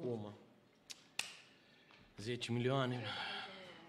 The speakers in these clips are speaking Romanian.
acum. 10 milioane.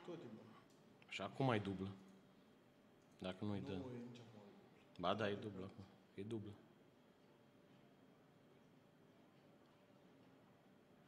Tot. Și acum mai dublă. Dacă nu-i dă. Nu e nicio Ba da, e dublă acum. E dublă.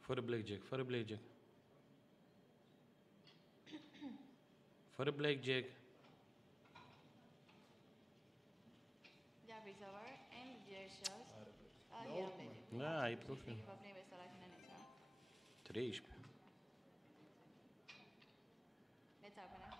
Fără blackjack, fără blackjack. Fără blackjack. Da, e tot fel. 13. Veți apărea?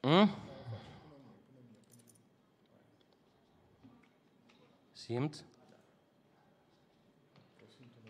Hmm? Simt?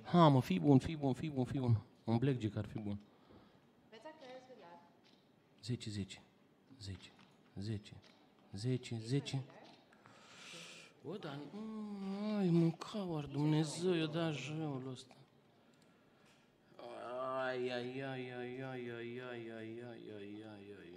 Ha, mă, fi bun, fi bun, fi bun, fi bun. Un blackjack ar fi bun. 10, 10, 10, 10. 10, 10. Bă, dar... mm, Ai, mâncau, Dumnezeu, eu da jăul ăsta. Ai, ai, ai, ai, ai, ai, ai, ai, ai, ai, ai, ai, ai.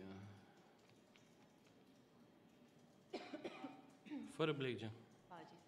Fără blackjack. Apologies.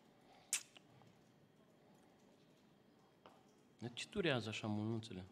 De ce durează așa mânuțele?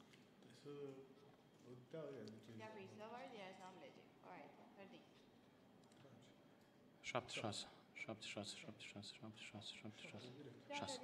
76. 76, 76, 76, 76, 6.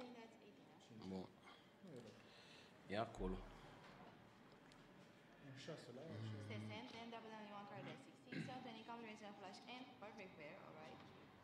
Bun. E acolo. And 6 la Stay same, then double down in one card at 16, so then you come raise and flush and perfect pair, alright?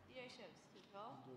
Dealer shows to draw, 6,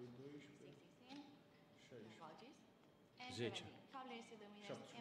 16, apologies. 10.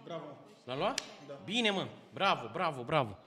Bravo. L-a luat? Da. Bine, mă. Bravo, bravo, bravo.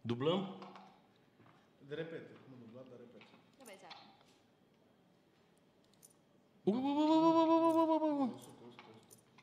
Dublăm? De repede.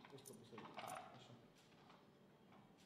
Pe serie. Așa.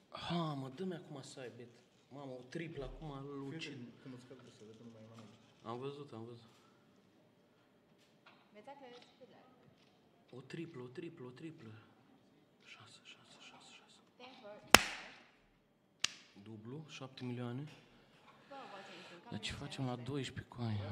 Ha, mă, dă-mi acum să ai bet. Mamă, o triplă acum îl ucid. Fiecare când îți scad pe serie, că nu mai e manage. Am văzut, am văzut. Bets are closed, good luck. O triplă, o triplă, o triplă. 6, 6, 6, 6. Thanks for Dublu, 7 milioane. Go, watching. Dar ce facem la 12 cu aia?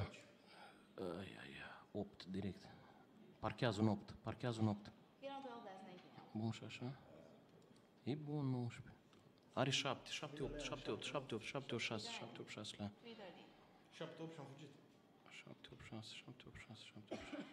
Ai, ai, ai. 8 direct. Parchează un 8, parchează un 8. Get on 12, that's 19. Bun și așa. E bun 19. Are 7, 7, 8, 7, 8, 7, 8, 7, 8, 6, 7, 8, 6 la 330. 7, 8 și am fugit. 7, 8, 6, 7, 8, 6, 7, 8, 6.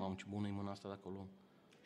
Mamă, ce bună e mâna asta dacă o luăm.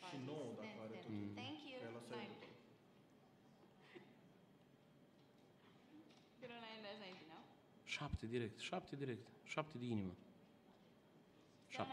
Și 9 dacă are tot. Thank you. Că ai lăsat Nine. el. Get on 9, that's 19 now. 7 direct, 7 direct, 7 de inimă. So Șapte.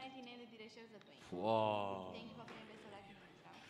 19 and the dealer shows the 20. Wow. Thank you for playing with Solar Kinetics, right?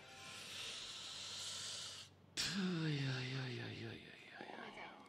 Ai, ai, ai, ai, ai, ai, ai. Bets happen.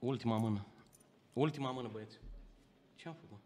Ultima mână. Ultima mână, băieți. Ce am făcut?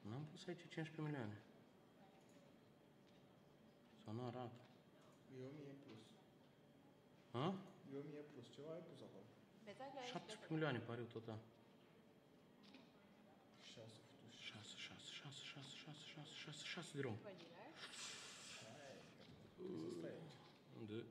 N-am pus aici 15 milioane. Sau nu arată. E 1000 plus. Ha? E 1000 plus. Ceva ai pus acolo. Bets are closed, 17 milioane pare eu total. 6, 6, 6, 6 de rom. Unde?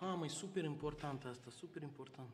Ah, mă, e super important asta, super important.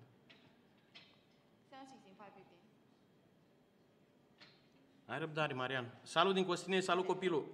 Ai răbdare, Marian. Salut din Costine, salut copilul.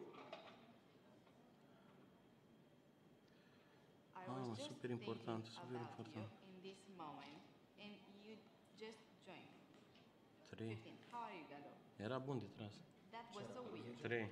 Ah, mă, super important, super important. 3. Era bun de tras. That was so weird. 3.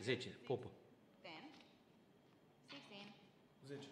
10. Popă. 10.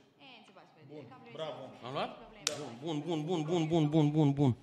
Bun, bravo. Am luat? Da. Bun, bun, bun, bun, bun, bun, bun, bun.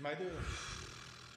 Mai de...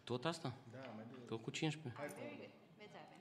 Tot asta? Da, mai de... Tot cu 15. Hai, very good. Veți avea.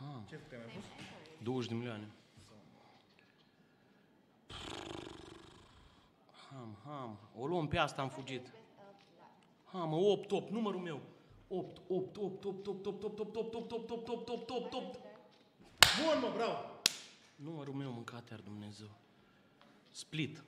Now Ce putem ai pus? 20 de milioane. Ham, ham. O luăm pe asta, am fugit. Best of luck. Ham, 8, 8, numărul meu. 8, 8, 8, 8, 8, 8, 8, 8, 8, 8, 8, 8, 8, 8, 8, 8. Bun, mă, bravo! Numărul meu, mâncate ar Dumnezeu. Split.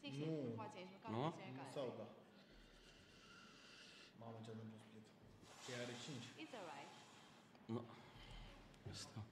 16. Nu. What's age? We'll Nu? come to Nu your sau da. Mamă, ce am split. Ea are 5. It's alright. Nu. Stăm.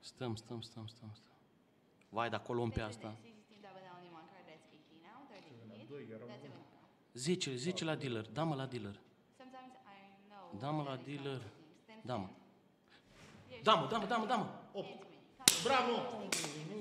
Stăm, stăm, stăm, stăm, stăm. Vai, dar acolo pe asta. C16 10, 10 la dealer. Dă-mă la dealer. Sometimes I know. Dă-mă la that it's not dealer. things. Then Dă-mă. Here, Dă-mă, dă-mă, dă-mă, dă-mă. Bravo!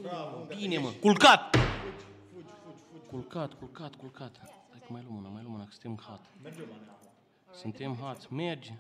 Bravo! unde Bine, ești? mă. Culcat! Fugi, fugi, fugi, fugi. Culcat, culcat, culcat. Hai că mai luăm una, mai luăm una, că suntem hot. Mergem, Manea, acum. Suntem hot. Merge.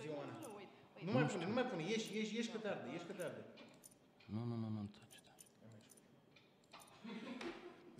Zi, Manea. Nu mai pune, nu mai pune. Ieși, ieși, ieși că te arde, ieși că te arde. Nu, nu, nu, nu, taci, taci.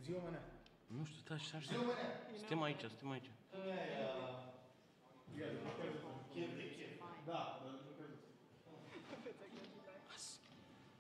Zi, Manea. Nu știu, taci, taci. Suntem aici, suntem aici.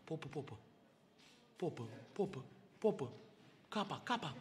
Popă, popă. Popă, popă, popă. Capa, capa.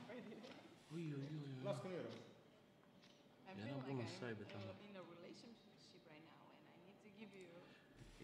Ui, ui, ui, ui. Las că nu era. I Era feel bună like să aibă, I'm da. in a relationship right now and I need to give you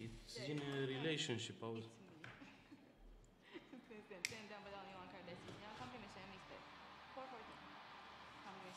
It's in a relationship, auzi.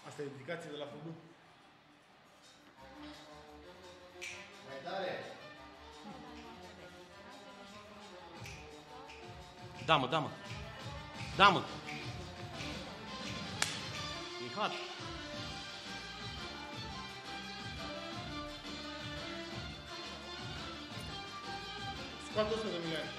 Asta e dedicație de la fotbal. Da, mă, da, mă. Da, mă. E hot. Scoate 100 de milioane.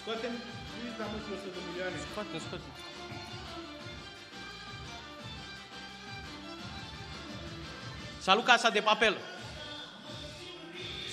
Scoatem lista măsii 100 de milioane. Scoate, scoate. Salut casa de papel.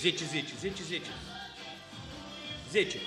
10, 10, 10, 10. 10.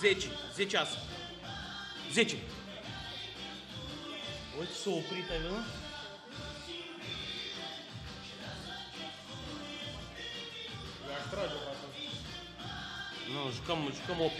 10, 10 asta. 10. Uite, s-a oprit ai văzut? Eu aș trage o dată. Nu, jucăm, jucăm 8.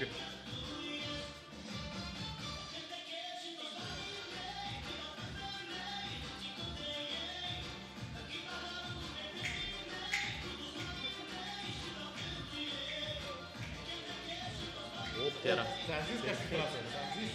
Opt era. Ți-am zis că aș fi la fel. Ți-am zis.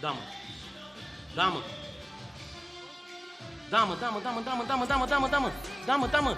Da, mă. Da, mă. Da, mă, da, mă, da, mă, da, mă, da, mă, da, mă, da, mă, da, mă. Da, mă, da, mă.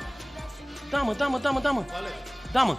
Da, mă, da, mă, da, mă, da, mă. Alex, Da, mă.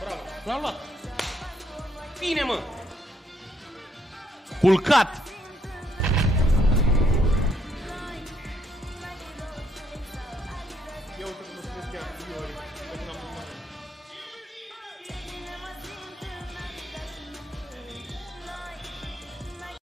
bravo. L-am luat. Bine, mă. Culcat.